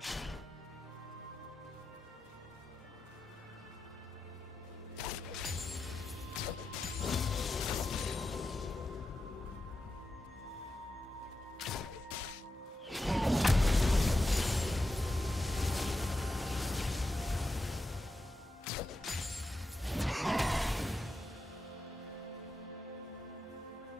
Blood.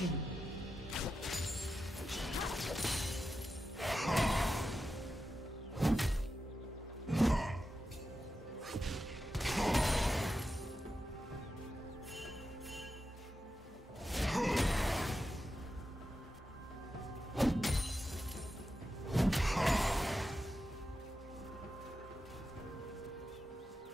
Dragon.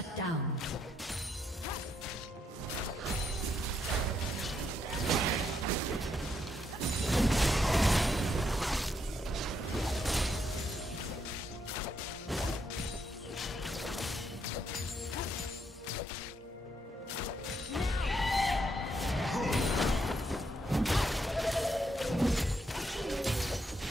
Shut down.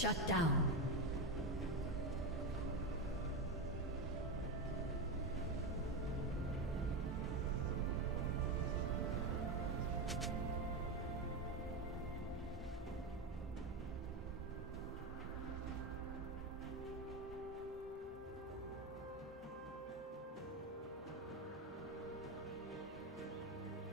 Shut down.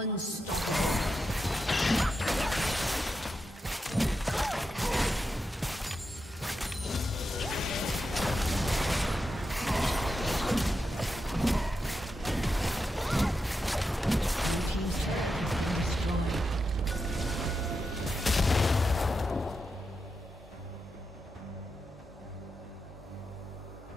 Unstoppable.